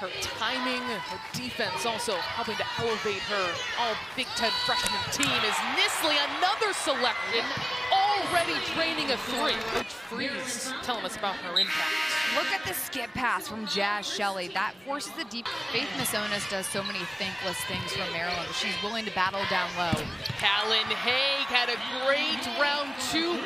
Her timing, her defense also helping to elevate her all Big Ten freshman team is Nissley, another selection, already draining a three. Coach Frese telling us about her impact. Look at the skip pass from Jaz Shelley. That forces the deep. Faith Masonius does so many thankless things from Maryland, she's willing to battle down low. Callin Hake had a great round two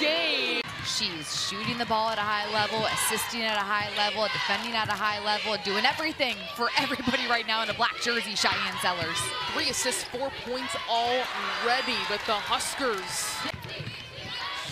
game. She's shooting the ball at a high level, assisting at a high level, defending at a high level, doing everything for everybody right now in a black jersey, Shyanne Sellers. Three assists, four points already, but the Huskers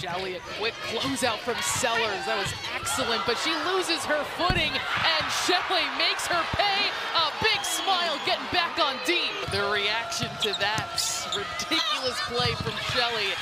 Shelley, a quick closeout from Sellers. That was excellent, but she loses her footing, and Shelley makes her pay. A big smile getting back on deep. The reaction to that ridiculous play from Shelley.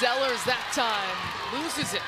Sellers that time loses it.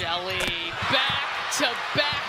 Shelley back to back.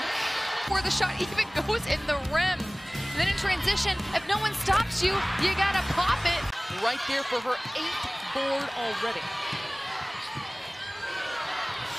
Before the shot even goes in the rim. And then in transition, if no one stops you, you gotta pop it. Right there for her eighth board already.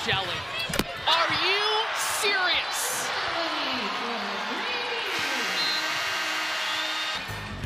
Shelley, are you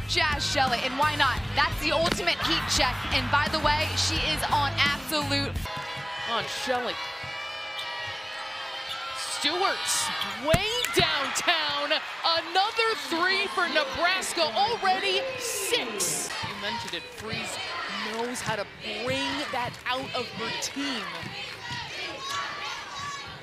Jaz Shelley, and why not? That's the ultimate heat check. And by the way, she is on absolute. On Shelley. Stewart's way downtown. Another three for Nebraska, already six. You mentioned it, Frese knows how to bring that out of her team.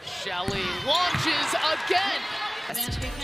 Shelley launches again.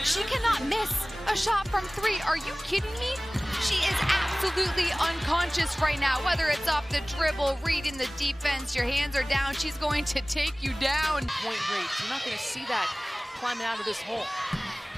She cannot miss a shot from three. Are you kidding me? She is absolutely unconscious right now, whether it's off the dribble, reading the defense, your hands are down, she's going to take you down. Point rate, you're not gonna see that climbing out of this hole.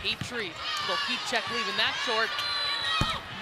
Petrie, little heat check leaving that short.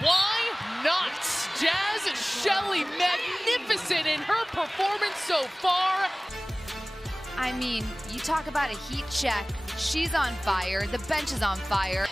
Why not? Jaz Shelley, magnificent in her performance so far. I mean, you talk about a heat check. She's on fire. The bench is on fire.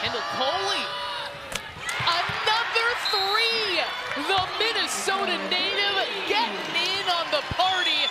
Kendall Coley. Another three. The Minnesota native getting in on the party.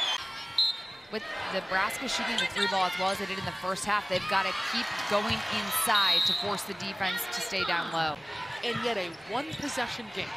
With Nebraska shooting the three ball as well as they did in the first half, they've got to keep going inside to force the defense to stay down low. And yet a one possession game.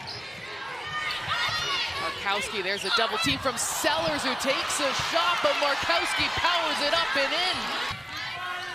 Markowski, there's a double team from Sellers who takes a shot, but Markowski powers it up and in.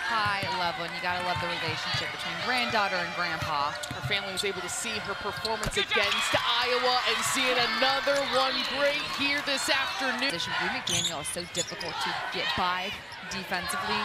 High level, and you gotta love the relationship between granddaughter and grandpa. Her family was able to see her performance against Iowa and seeing another one great here this afternoon. Bri McDaniel is so difficult to get by defensively.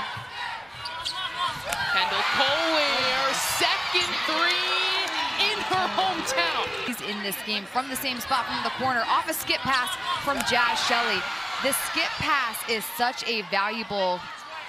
Kendall Coley, her second three in her hometown. He's in this game from the same spot from the corner, off a skip pass from Jaz Shelley. This skip pass is such a valuable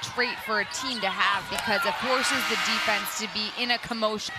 trait for a team to have because it forces the defense to be in a commotion.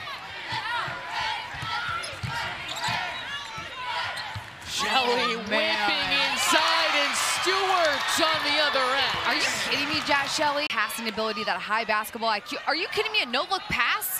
Shelley oh, whipping inside and Stewart's on the other end. Are you kidding me, Jaz Shelley? Passing ability, that high basketball IQ. Are you kidding me? A no-look pass?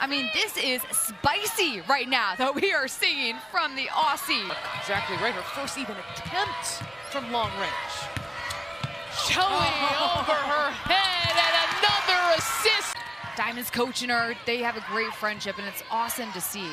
I mean, this is spicy right now that we are seeing from the Aussie. Exactly right. Her first even attempt from long range. Shelley oh. over her head and another assist. Diamond's coaching her. They have a great friendship, and it's awesome to see.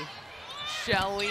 Shelley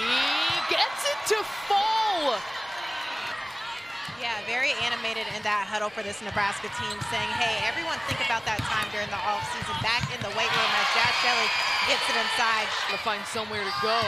gets it to fall. Yeah, very animated in that huddle for this Nebraska team, saying, hey, everyone think about that time during the offseason back in the weight room as Jaz Shelley gets it inside. To find somewhere to go.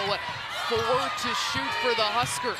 Four to shoot for the Huskers.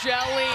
Shelley,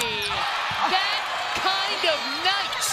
that kind of night.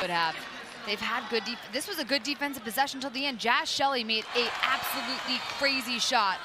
Would have. They've had good This was a good defensive possession until the end. Jaz Shelley made a absolutely crazy shot.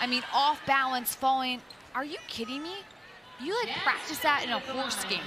I mean, off balance, falling. Are you kidding me? You like practice that in a horse game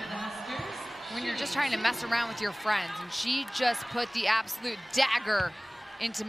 when you're just trying to mess around with your friends. And she just put the absolute dagger into